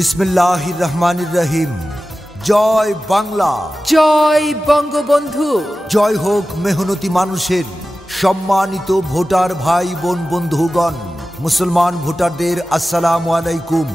বিসমিল্লাহ রহমান রহিম জয় বাংলা। জয় বঙ্গবন্ধু। জয় হোক মেহনতি মানুষের। সম্মানিত ভোটার ভাই বোন বন্ধুগণ মুসলমান ভোটারদের আসসালাম আলাইকুম।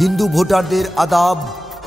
হিন্দু ভোটারদের আদাব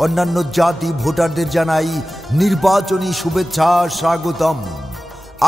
অন্যান্য জাতি ভোটারদের জানাই নির্বাচনী শুভেচ্ছা স্বাগতম।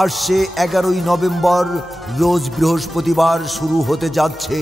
আসছে এগারোই নভেম্বর রোজ বৃহস্পতিবার শুরু হতে যাচ্ছে।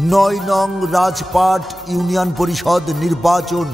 নয় নং রাজপাট ইউনিয়ন পরিষদ নির্বাচন।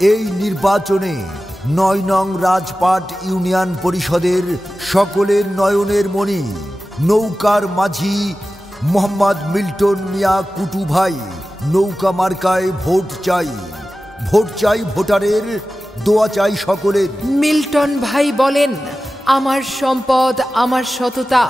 এই নির্বাচনে নয় নং রাজপাট ইউনিয়ন পরিষদের সকলের নয়নের মণি, নৌকার মাঝি মোহাম্মদ মিল্টন মিয়া কুটু ভাই, নৌকা মার্কায় ভোট চাই। ভোট চাই ভোটারের, দোয়া চাই সকলের। মিল্টন ভাই বলেন, আমার সম্পদ, আমার সততা,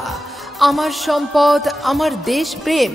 আমার সম্পদ, আমার দেশপ্রেম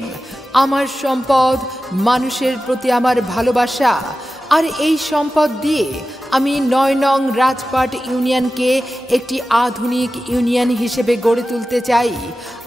আমার সম্পদ, মানুষের প্রতি আমার ভালোবাসা। আর এই সম্পদ দিয়ে আমি নয় নং রাজপাট ইউনিয়নকে একটি আধুনিক ইউনিয়ন হিসেবে গড়ে তুলতে চাই।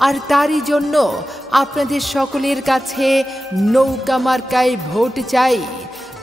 আর তারই জন্য আপনাদের সকলের কাছে নৌকা মার্কায় ভোট চাই।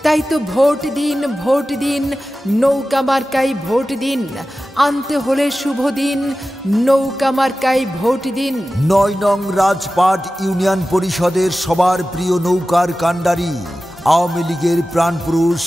তাই তো ভোট দিন ভোট দিন, নৌকা মার্কায় ভোট দিন, আনতে হলে শুভ দিন, নৌকা মার্কায় ভোট দিন। নয় নং রাজপাট ইউনিয়ন পরিষদের সবার প্রিয় নৌকার কাণ্ডারি, আওয়ামী লীগের প্রাণপুরুষ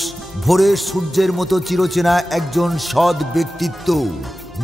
ভোরের সূর্যের মতো চিরচেনা একজন সৎ ব্যক্তিত্ব।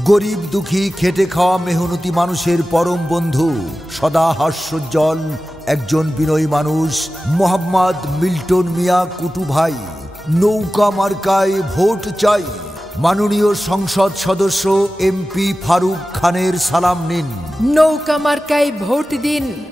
গরিব দুঃখী খেটে খাওয়া মেহনতি মানুষের পরম বন্ধু, সদা হাস্যোজ্জ্বল একজন বিনয়ী মানুষ মোহাম্মদ মিল্টন মিয়া কুটু ভাই। নৌকা মার্কায় ভোট চাই। মাননীয় সংসদ সদস্য এমপি ফারুক খানের সালাম নিন। নৌকা মার্কায় ভোট দিন।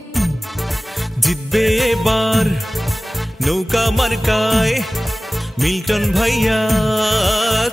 জিতবে এবার নৌকা মার্কায় মিল্টন ভাইয়া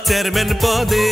চেয়ারম্যান পদে।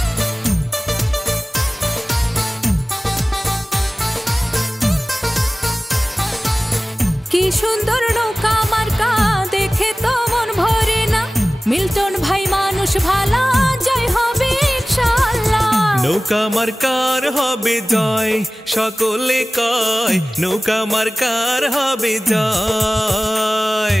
ভালা জয় হবে ইনশাআল্লাহ। নৌকা মার্কার হবে জয় সকলে কয় নৌকা মার্কার হবে জয়।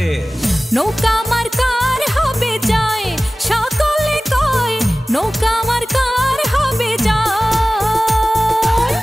নৌকা মার্কার হবে জয় সকলে কয় নৌকা মার্কার হবে জয়।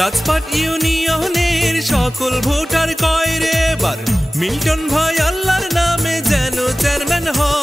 রাজপাট ইউনিয়নের সকল ভোটার কয় রে এবার? মিল্টন ভাই আল্লাহর নামে যেন চেয়ারম্যান হয়।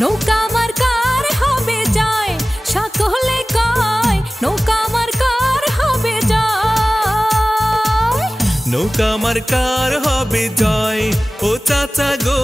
নৌকা মার্কার হবে জয় সকলে কয় নৌকা মার্কার হবে জয় নৌকা মার্কার হবে জয় ও চাচা গো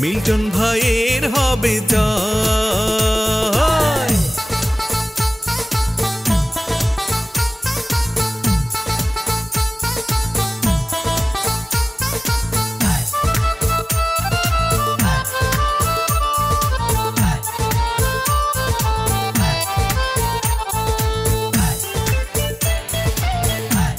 মিল্টন ভাইয়ের হবে জয়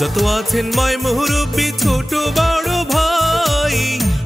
যত আছেন ময় মুরব্বী ছোট বড় ভাই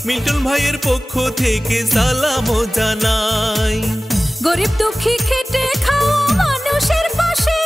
মিল্টন ভাইয়ের পক্ষ থেকে সালাম জানাই। গরিব দুঃখী খেটে খাওয়া মানুষের পাশে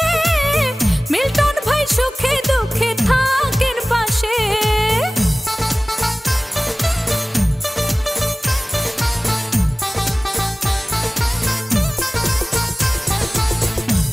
মিল্টন ভাই সুখে দুঃখে থাকেন পাশে।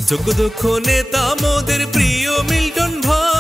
যোগ্য দক্ষ নেতা মোদের প্রিয় মিল্টন ভাই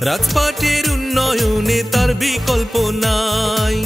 রাজপাটের উন্নয়নে তার বিকল্প নাই।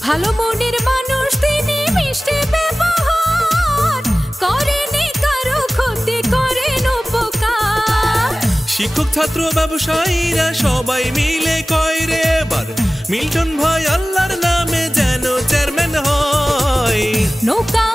ভালো মনের মানুষ তিনি মিষ্টি ব্যবহার করেনি কারও ক্ষতি করেন উপকার। শিক্ষক ছাত্র ব্যবসায়ীরা সবাই মিলে কয় রে এবার মিল্টন ভাই আল্লাহর নামে যেন চেয়ারম্যান হয়। নৌকা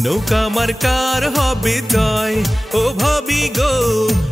নৌকা মার্কার হবে জয়? ও ভাবি গো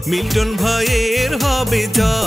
মিল্টন ভাইয়ের হবে জয়।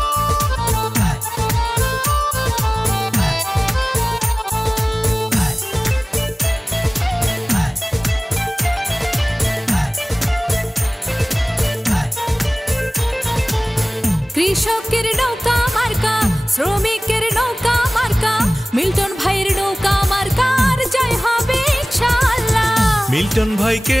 মিল্টন ভাইকে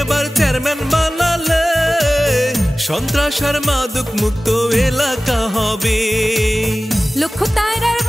এবার চেয়ারম্যান বানালে। সন্ত্রাস আর মাদক মুক্ত এলাকা হবে। লক্ষ্য তাইরার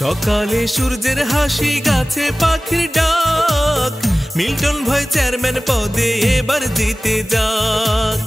সকালে সূর্যের হাসি গাছে পাখির ডাক। মিল্টন ভয় চেয়ারম্যান পদে এবার জিতে যাক।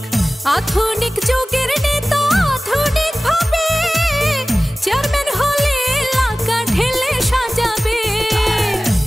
আধুনিক যুগের নেতা আধুনিক ভাবে চেয়ারম্যান হলে এলাকা ঢেলে সাজাবে।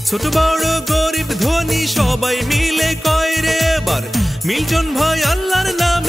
ছোট বড় গরিব ধনী সবাই মিলে কয় রে এবার? মিল্টন ভাই আল্লাহর নামে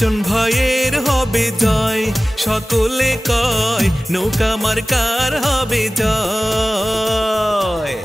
মিল্টন ভয়ের হবে জয়। সকলে কয় নৌকা মার্কার হবে জয়।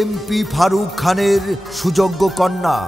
এমপি ফারুক খানের সুযোগ্য কন্যা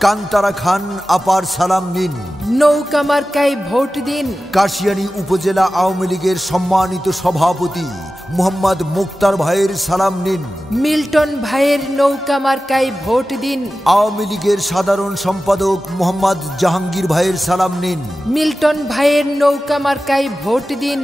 কান্তারা খান আপার সালাম নিন। নৌকা মার্কায় ভোট দিন। কাশিয়ানী উপজেলা আওয়ামী লীগের সম্মানিত সভাপতি। মোহাম্মদ মুক্তার ভাইয়ের সালাম নিন। মিল্টন ভাইয়ের নৌকা মার্কায় ভোট দিন। আওয়ামী লীগের সাধারণ সম্পাদক মোহাম্মদ জাহাঙ্গীর ভাইয়ের সালাম নিন। মিল্টন ভাইয়ের নৌকা মার্কায় ভোট দিন।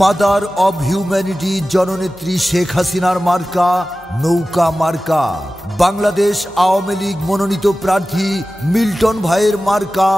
মাদার অব হিউম্যানিটি জননেত্রী শেখ হাসিনার মার্কা নৌকা মার্কা। বাংলাদেশ আওয়ামী লীগ মনোনীত প্রার্থী মিল্টন ভাইয়ের মার্কা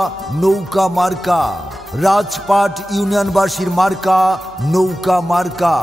নৌকা মার্কা। রাজপাট ইউনিয়নবাসীর মার্কা নৌকা মার্কা।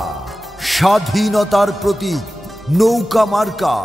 স্বাধীনতার প্রতীক নৌকা মার্কা।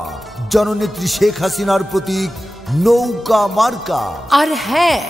জননেত্রী শেখ হাসিনার প্রতীক নৌকা মার্কা। আর হ্যাঁ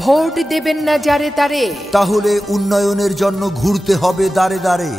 ভোট দেবেন না যারে তারে। তাহলে উন্নয়নের জন্য ঘুরতে হবে দাঁড়ে দাঁড়ে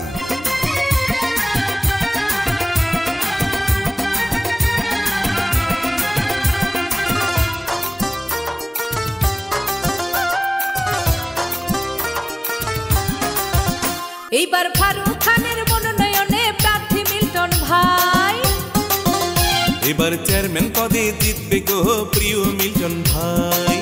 এবার চেয়ারম্যান পদে জিতবে গো প্রিয় মিল্টন ভাই।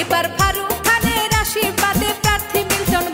এবার ফারুক খানের আশীর্বাদে প্রার্থী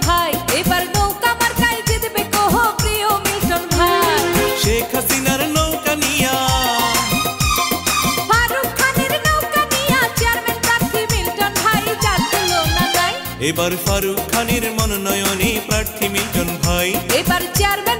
ভাই। এবার নৌকা মার্কায় জিতবে কহ প্রিয় মিল্টন ভাই। শেখ হাসিনার নৌকা নিয়া। ফারুক খানের নৌকা নিয়া চেয়ারম্যান প্রার্থী মিল্টন ভাই যার তুলনা নাই। এবার ফারুক খানের মনোনয়নে প্রার্থী মিল্টন ভাই। এবার চেয়ারম্যান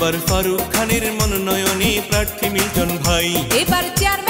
এবার ফারুক খানের মনোনয়নে প্রার্থী মিল্টন ভাই। এবার চেয়ারম্যান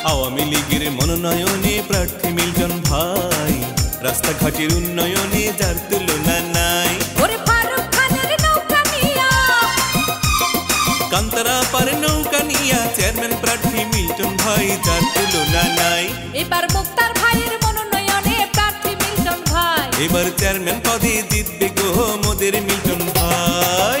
কান্তরা পারে নৌকা নিয়া। চেয়ারম্যান প্রার্থী মিল্টন ভাই যার তুলনা নাই। এবার মুক্তার ভাইয়ের মনোনয়নে প্রার্থী মিল্টন ভাই। এবার চেয়ারম্যান পদে জিতবে গো মোদের মিল্টন ভাই।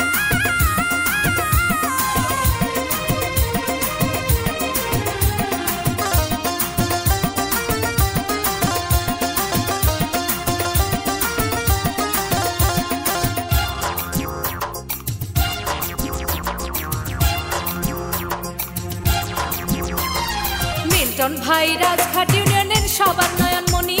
ভাই রাজঘাট ইউনিয়নের সবার নয়ন মনি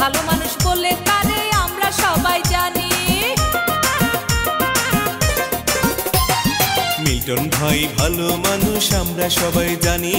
ভালো মানুষ বলে তারে আমরা সবাই জানি। মিল্টন ভাই ভালো মানুষ আমরা সবাই জানি।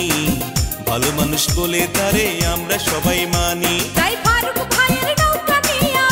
ভালো মানুষ বলে তারে আমরা সবাই মানি। তাই ফারুক ভাইয়ের নৌকা নিয়া।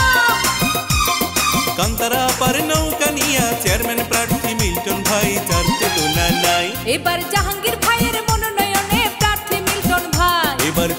কান্তারা পার নৌকা নিয়া চেয়ারম্যান প্রার্থী মিল্টন ভাই যার তুলনা নাই। এবার জাহাঙ্গীর ভাইয়ের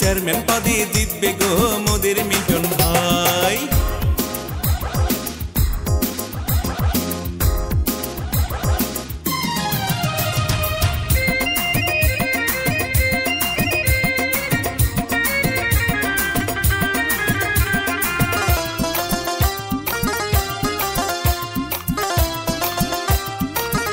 চেয়ারম্যান পদে জিতবে গো মোদের মিটন ভাই।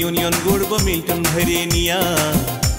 ইউনিয়ন গড়ব মিল্টন ভাইরে নিয়া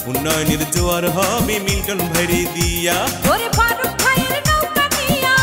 উন্নয়নের জোয়ার হবে মিল্টন ভাইরে দিয়া ওরে ফারুক ভাইয়ের নৌকা নিয়া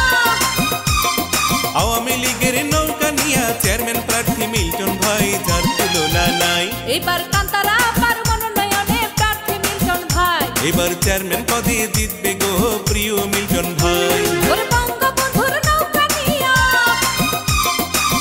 আওয়ামী লীগের নৌকা নিয়া চেয়ারম্যান প্রার্থী মিল্টন ভাই যার তুলনা নাই এবার কান্তারা পার মনোনয়নে প্রার্থী মিল্টন ভাই এবার চেয়ারম্যান পদে জিতবে গো প্রিয় মিল্টন ভাই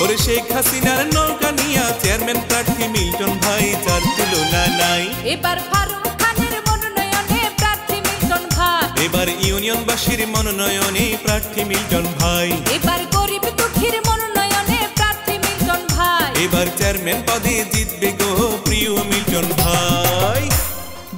ওরে শেখ হাসিনার নৌকা নিয়া চেয়ারম্যান প্রার্থী মিল্টন ভাই যার তুলনা নাই। এবার ফারুক খানের মনোনয়নে প্রার্থী মিল্টন ভাই। এবার ইউনিয়নবাসীর মনোনয়নে প্রার্থী মিল্টন ভাই। এবার গরিব দুঃখীর মনোনয়নে প্রার্থী মিল্টন ভাই। এবার চেয়ারম্যান পদে জিতবে গো প্রিয় মিল্টন ভাই।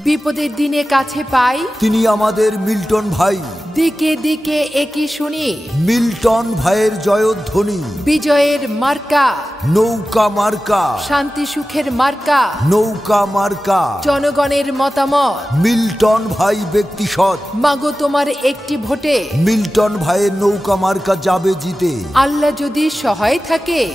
বিপদের দিনে কাছে পাই। তিনি আমাদের মিল্টন ভাই। দিকে দিকে একই শুনি। মিল্টন ভাইয়ের জয়ধ্বনি। বিজয়ের মার্কা। নৌকা মার্কা। শান্তি সুখের মার্কা। নৌকা মার্কা। জনগণের মতামত। মিল্টন ভাই ব্যক্তি সৎ। মাগো তোমার একটি ভোটে। মিল্টন ভাইয়ের নৌকা মার্কা যাবে জিতে। আল্লাহ যদি সহায় থাকে।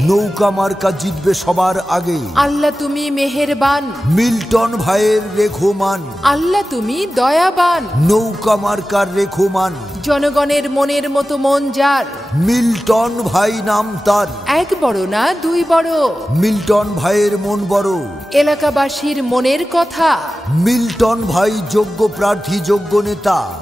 নৌকা মার্কা জিতবে সবার আগে। আল্লাহ তুমি মেহেরবান। মিল্টন ভাইয়ের রেখোমান আল্লাহ তুমি দয়াবান। নৌকা মার্কার রেখোমান জনগণের মনের মতো মন যার। মিল্টন ভাই নাম তার। এক বড় না দুই বড়। মিল্টন ভাইয়ের মন বড়। এলাকাবাসীর মনের কথা। মিল্টন ভাই যোগ্য প্রার্থী যোগ্য নেতা।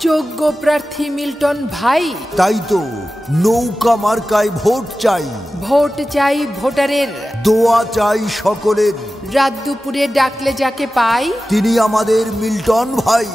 যোগ্য প্রার্থী মিল্টন ভাই। তাই তো নৌকা মার্কায় ভোট চাই। ভোট চাই ভোটারের। দোয়া চাই সকলের। রাত দুপুরে ডাকলে যাকে পাই? তিনি আমাদের মিল্টন ভাই।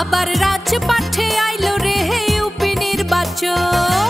আবার রাজ পাঠে আইলো রে হে ইউপি নির্বাচন।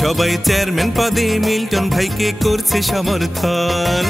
সবাই চেয়ারম্যান পদে মিল্টন ভাইকে করছে সমর্থন।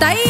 তাই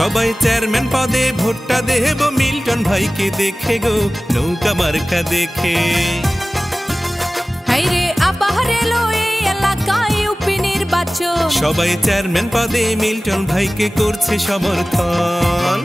সবাই চেয়ারম্যান পদে ভোটটা দেব। মিল্টন ভাইকে দেখে গো নৌকা মার্কা দেখে। সবাই চেয়ারম্যান পদে মিল্টন ভাইকে করছে সমর্থন।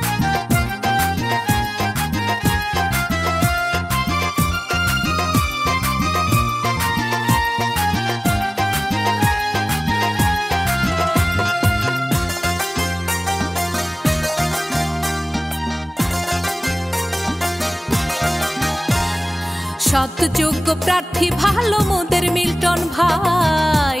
প্রার্থী ভালো মোদের মিল্টন ভাই।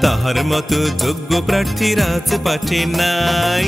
তাহার মতো যোগ্য প্রার্থী রাজপাটে নাই।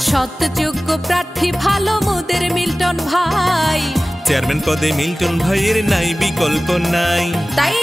সৎ যোগ্য প্রার্থী ভালো মোদের মিল্টন ভাই। চেয়ারম্যান পদে মিল্টন ভাইয়ের নাই বিকল্প নাই। তাই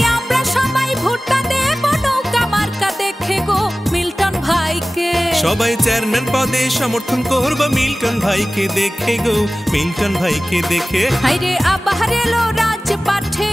সবাই চেয়ারম্যান পদে সমর্থন করব। মিল্টন ভাইকে দেখে গো মিল্টন ভাইকে দেখে। হাইরে আবার এলো রাজ পাঠে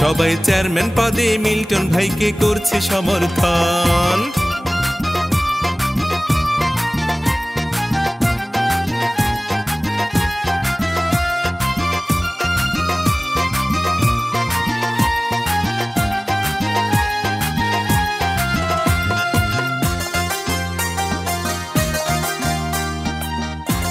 সবাই চেয়ারম্যান পদে মিল্টন ভাইকে করছে সমর্থন।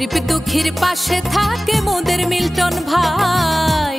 গরিব দুঃখীর পাশে থাকে মোদের মিল্টন ভাই।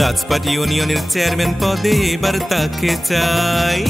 রাজপাট ইউনিয়নের চেয়ারম্যান পদে এবার তাকে চাই।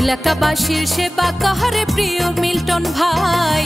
এলাকাবাসীর সেবা কাহারে প্রিয় মিল্টন ভাই?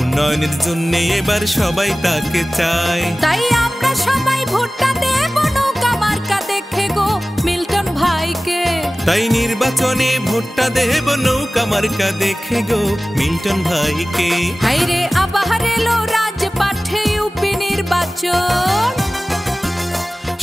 উন্নয়নের জন্য এবার সবাই তাকে চায় তাই আমরা সবাই ভোটটা দেব নৌকা মার্কা দেখে গো মিল্টন ভাইকে। তাই নির্বাচনে ভোটটা দেব নৌকা মার্কা দেখে গো মিল্টন ভাইকে। হাইরে আবার এলো রাজপাঠে ইউপি নির্বাচন।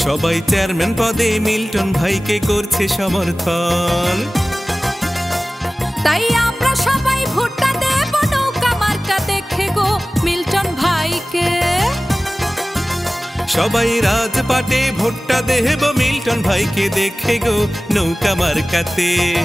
সবাই চেয়ারম্যান পদে মিল্টন ভাইকে করছে সমর্থন। তাই আমরা সবাই ভোটটা সবাই রাজপাটে ভোটটা দেব মিল্টন ভাইকে দেখে গো নৌকা মার্কাতে।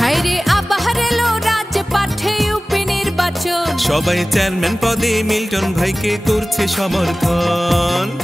হাইরে আবার এলো রাজপাঠে ইউপি নির্বাচন। সবাই চেয়ারম্যান পদে মিল্টন ভাইকে করছে সমর্থন।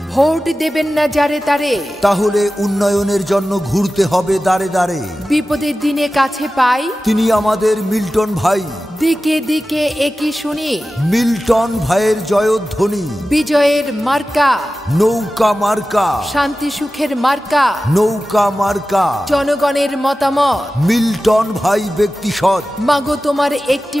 ভোট দেবেন না যারে তারে। তাহলে উন্নয়নের জন্য ঘুরতে হবে দাঁড়ে দাঁড়ে বিপদের দিনে কাছে পাই। তিনি আমাদের মিল্টন ভাই। দিকে দিকে একই শুনি। মিল্টন ভাইয়ের জয়ধ্বনি। বিজয়ের মার্কা। নৌকা মার্কা। শান্তি সুখের মার্কা। নৌকা মার্কা। জনগণের মতামত। মিল্টন ভাই ব্যক্তি সৎ। মাগো তোমার একটি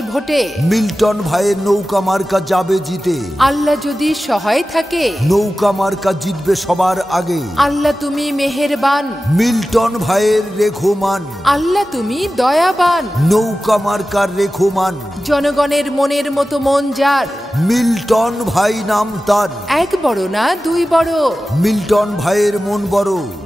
ভোটে। মিল্টন ভাইয়ের নৌকা মার্কা যাবে জিতে। আল্লাহ যদি সহায় থাকে। নৌকা মার্কা জিতবে সবার আগে। আল্লাহ তুমি মেহেরবান। মিল্টন ভাইয়ের রেখোমান। আল্লাহ তুমি দয়াবান। নৌকা মার্কার রেখোমান। জনগণের মনের মতো মন যার। মিল্টন ভাই নাম তার। এক বড় না দুই বড়? মিল্টন ভাইয়ের মন বড়।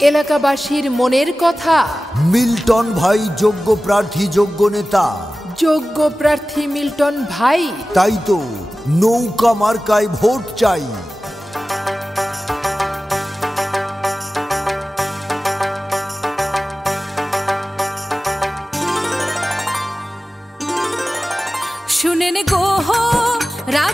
এলাকাবাসীর মনের কথা। মিল্টন ভাই যোগ্য প্রার্থী যোগ্য নেতা। যোগ্য প্রার্থী মিল্টন ভাই। তাই তো নৌকা মার্কায় ভোট চাই।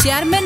বাসীগণ চেয়ারম্যান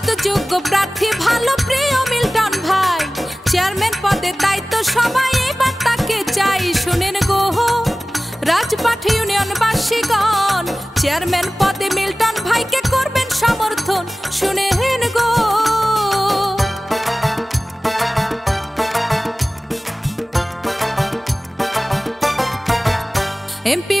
এমপি ফারুক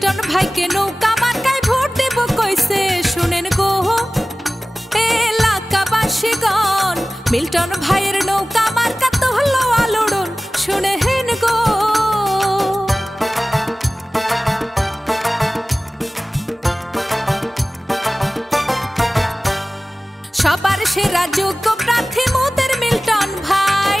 সবার সেরা যোগ্য প্রার্থী মোদের মিল্টন ভাই।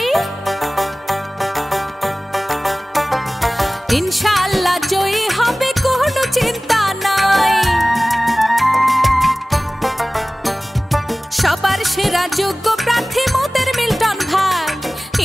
ইনশাআল্লাহ জয়ী হবে, কোনো চিন্তা নাই। সবার সেরা যোগ্য প্রার্থী মোদের মিল্টন ভাই।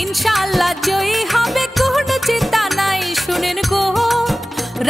ইনশাআল্লাহ জয়ী হবে, কোনো চিন্তা নাই। শুনেন গো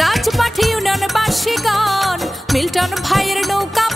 রাজপাঠি ইউনিয়ন বাসীগণ মিল্টন ভাইয়ের নৌকা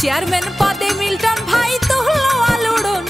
চেয়ারম্যান পদে মিল্টন ভাই তোহলো আলোড়ন।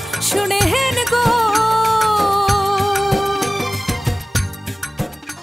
হেন গো।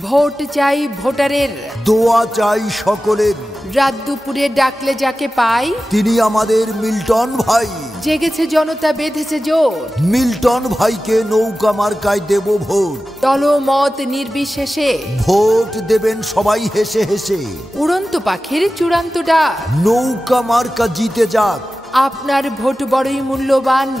ভোট চাই ভোটারের। দোয়া চাই সকলের। রাত দুপুরে ডাকলে যাকে পাই? তিনি আমাদের মিল্টন ভাই। জেগেছে জনতা বেঁধেছে জোর। মিল্টন ভাইকে নৌকা মার্কায় দেব ভোট। দলমত নির্বিশেষে। ভোট দেবেন সবাই হেসে হেসে। উড়ন্ত পাখির চূড়ান্ত ডাক। নৌকা মার্কা জিতে যাক। আপনার ভোট বড়ই মূল্যবান।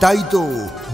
তাই তো।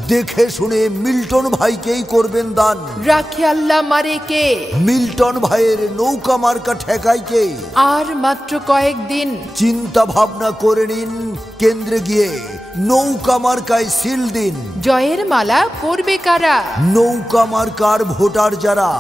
দেখে শুনে মিল্টন ভাইকেই করবেন দান। রাখে আল্লাহ মারে কে? মিল্টন ভাইয়ের নৌকা মার্কা ঠেকাই কে? আর মাত্র কয়েকদিন চিন্তা ভাবনা করে নিন কেন্দ্রে গিয়ে নৌকা মার্কায় সিল দিন। জয়ের মালা পরবে কারা? নৌকা মার্কার ভোটার যারা?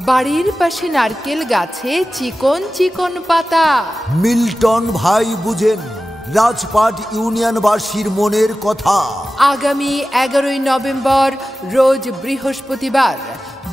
বাড়ির পাশে নারকেল গাছে চিকন চিকন পাতা। মিল্টন ভাই বুঝেন রাজপাট ইউনিয়নবাসীর মনের কথা। আগামী এগারোই নভেম্বর রোজ বৃহস্পতিবার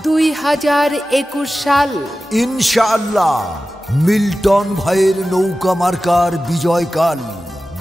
দুই হাজার একুশ সাল। ইনশাআল্লাহ মিল্টন ভাইয়ের নৌকা মার্কার বিজয়কাল।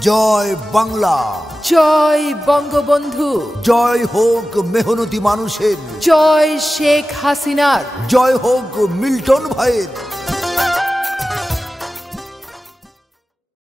জয় বাংলা। জয় বঙ্গবন্ধু। জয় হোক মেহনতি মানুষের। জয় শেখ হাসিনার। জয় হোক মিল্টন ভাইয়ের।